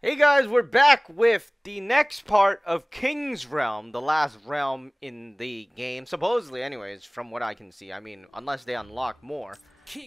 Hey guys, we're back with the next part of King's Realm, the last realm in the game. Supposedly, anyways, from what I can see. I mean, unless they unlock more.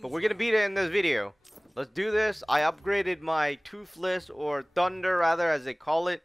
But we're gonna beat it in this video. Let's do this. I upgraded my Toothless, or Thunder, rather, as they call it,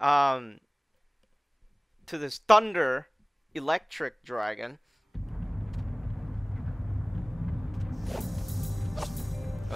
um, to this Thunder Electric Dragon.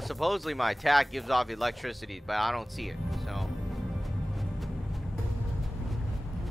Supposedly my attack gives off electricity, but I don't see it, so.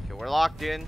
Okay, we're locked in.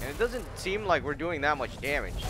And it doesn't seem like we're doing that much damage.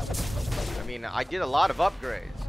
I mean, I did a lot of upgrades.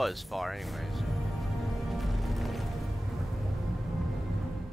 Was far anyways.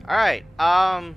Alright, um...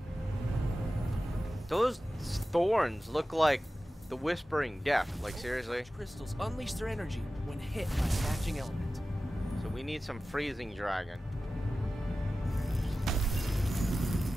Those thorns look like the Whispering Death. Like, seriously? Crystals unleash their energy when hit by a matching element. So we need some Freezing Dragon.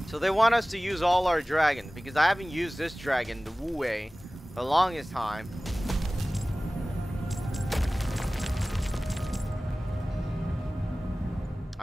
So they want us to use all our dragons because I haven't used this dragon, the Wu Wei, the longest time.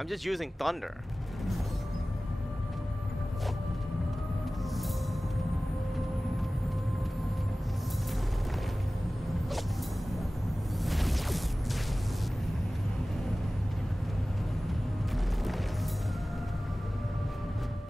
I'm just using thunder.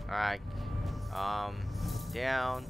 Alright. Um, down.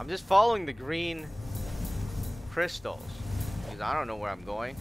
I'm just following the green crystals. Because I don't know where I'm going.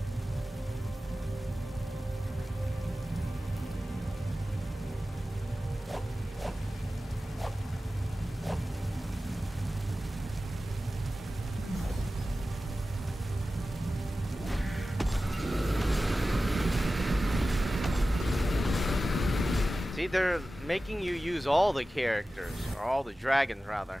See, they're making you use all the characters, or all the dragons, rather.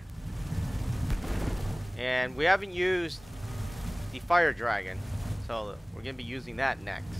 And we haven't used the fire dragon. So we're going to be using that next.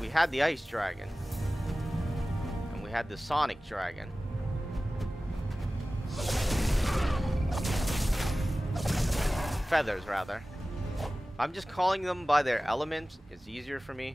We had the ice dragon. And we had the sonic dragon. Feathers, rather. I'm just calling them by their elements. It's easier for me.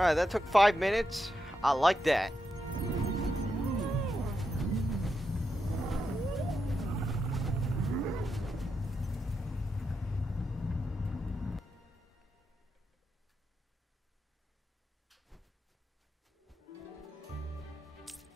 Alright, that took five minutes. I like that.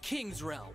King's Realm.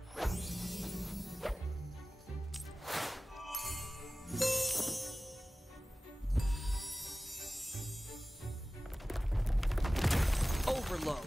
Overload.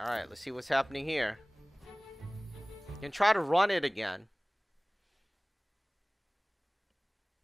Alright, let's see what's happening here. You can try to run it again.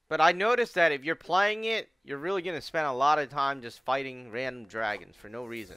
But I noticed that if you're playing it, you're really going to spend a lot of time just fighting random dragons for no reason.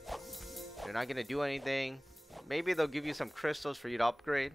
They're not going to do anything. Maybe they'll give you some crystals for you to upgrade.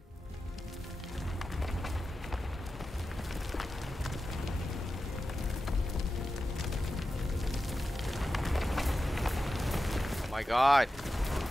My god.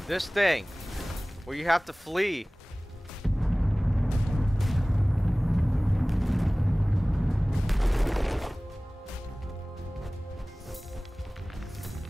This thing. Where you have to flee.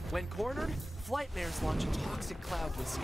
When cornered, Flightmares launch a toxic cloud to escape.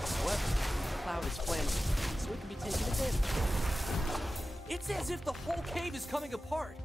However, the cloud is flammable, so it can be taken advantage of. It's as if the whole cave is coming apart.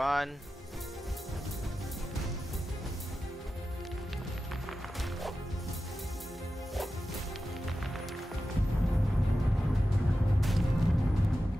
Run.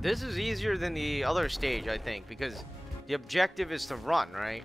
This is easier than the other stage, I think, because the objective is to run, right?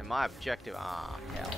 And my objective, ah, hell.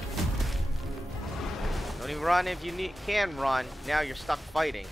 Don't even run if you need, can run. Now you're stuck fighting.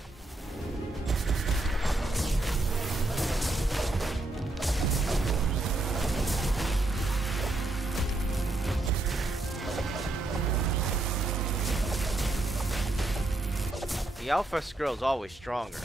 The Alpha Skrill is always stronger.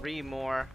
Three more.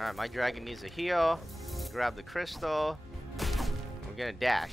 Alright, my dragon needs a heal. Grab the crystal. We're gonna dash.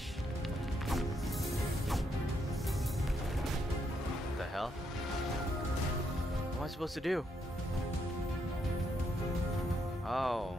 What the hell? What am I supposed to do? Oh.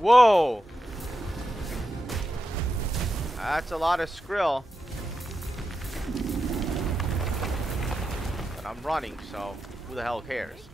Whoa! That's a lot of skrill. But I'm running, so who the hell cares?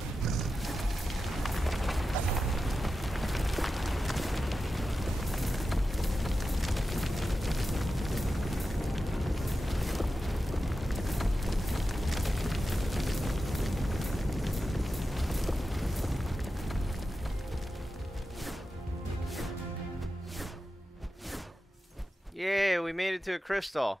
Made it to a crystal.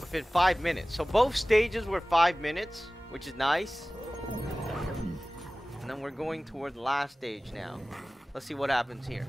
Within five minutes. So both stages were five minutes, which is nice. And then we're going toward the last stage now. Let's see what happens here.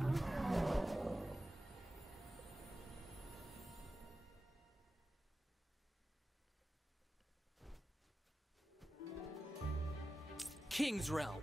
King's Realm.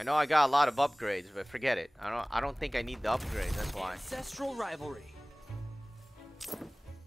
I know I got a lot of upgrades, but forget it. I don't I don't think I need the upgrades, that's why. Ancestral rivalry.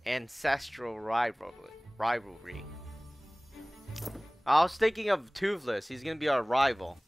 Ancestral rivalry. Rivalry. I was thinking of Toothless. He's gonna be our rival.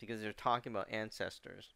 Because they're talking about ancestors.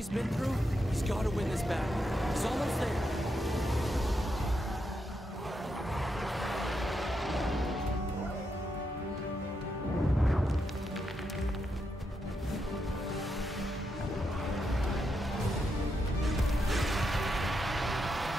He's been through, he's got to win this battle. He's almost there.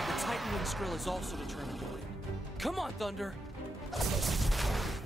The Titan Wing Skrill is also determined to win. Come on, Thunder!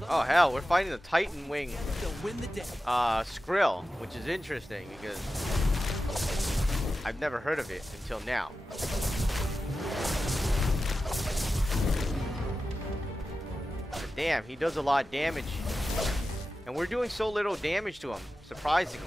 Oh hell, we're fighting the Titan Wing They'll win the day. uh, Skrill, which is interesting because I've never heard of it until now. But damn, he does a lot of damage. And we're doing so little damage to him, surprisingly.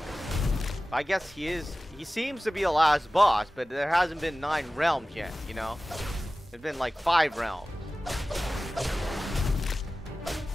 I guess he is, he seems to be the last boss, but there hasn't been nine realms yet, you know? There's been like five realms.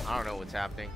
I don't know what's happening.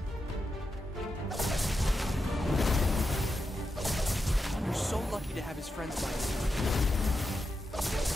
So lucky to have his friends by his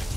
side.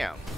Damn.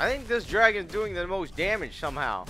I think this dragon's doing the most damage somehow.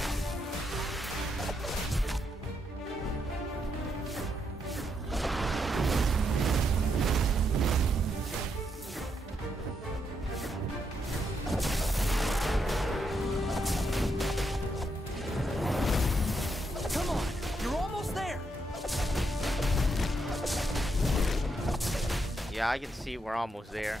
Yeah, I can see we're almost there.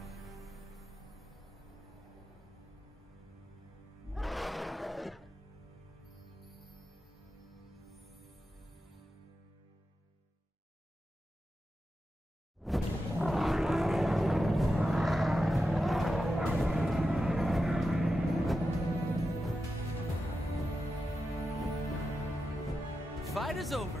Fight is over.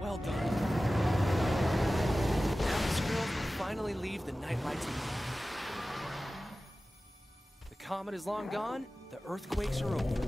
Well done. Now the Skrills will finally leave the Nightlights alone. The comet is long gone, the earthquakes are over.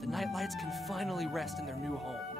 The Nightlights can finally rest in their new home.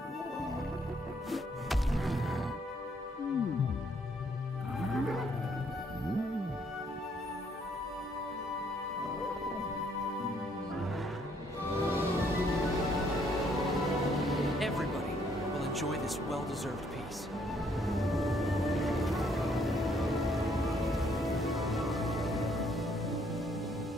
This well-deserved peace.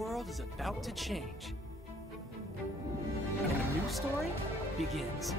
World is about to change. And a new story begins.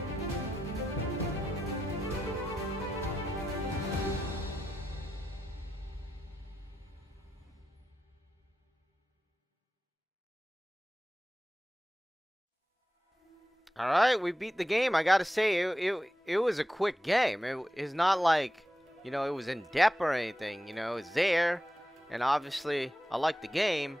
All right, we beat the game. I gotta say, it it, it was a quick game. It is not like, you know, it was in depth or anything. You know, it's there, and obviously, I like the game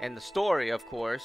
and the story, of course.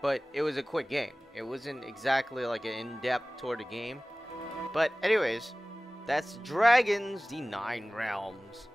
But it was a quick game. It wasn't exactly like an in-depth toward the game. But anyways, that's Dragons: The Nine Realms.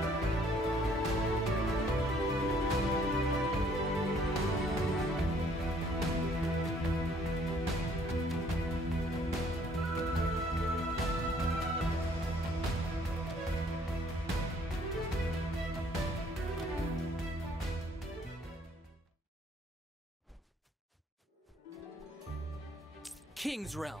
King's Realm.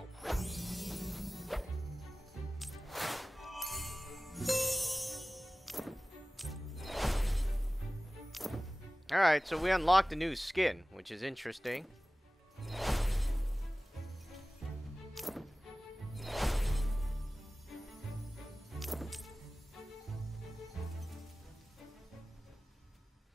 Alright, so we unlocked a new skin, which is interesting.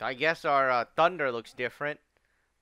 I guess our uh, thunder looks different,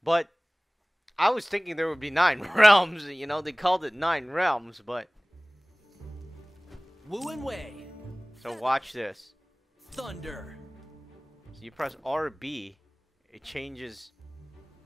but I was thinking there would be nine realms. You know, they called it nine realms, but Wu and Wei. so watch this. Thunder. So you press RB, it changes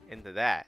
into that.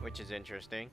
Which is interesting.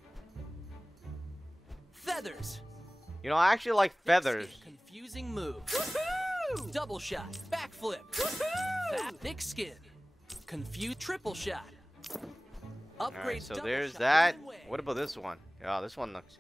Feathers. You know, I actually like feathers. Confusing move. Double shot. Backflip. Fat, thick skin. Confused triple shot. Upgrade Alright, so there's shot, that. Wu and Wei. What about this one? Oh, this one looks...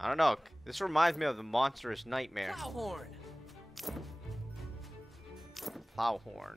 I don't know. This reminds me of the Monstrous Nightmare. Plowhorn. Plowhorn.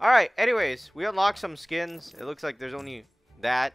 Alright, anyways, we unlocked some skins. It looks like there's only that.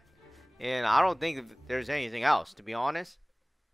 And I don't think there's anything else, to be honest.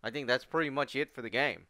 I think that's pretty much it for the game.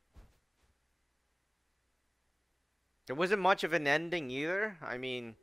There wasn't much of an ending either. I mean,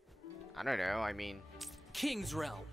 I don't know. I mean, King's Realm.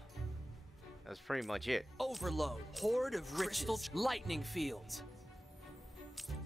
that's pretty much it. Overload. Horde of riches. Lightning fields.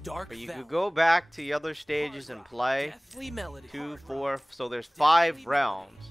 Dark But you Valley. could go back to the other stages Hard and play. Melody. Two, Hard four. So there's five realms.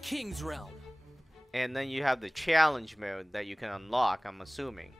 King's Realm. And then you have the challenge mode that you can unlock, I'm assuming.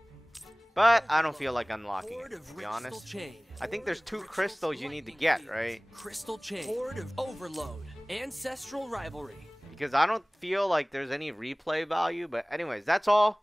But I don't feel like unlocking it, to be honest. Chain. I think there's two crystals you need to get, right? Crystal Chain. Horde of Overload. Ancestral Rivalry. Because I don't feel like there's any replay value. But anyways, that's all.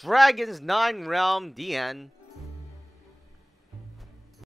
Dragon's 9 Realm, the end.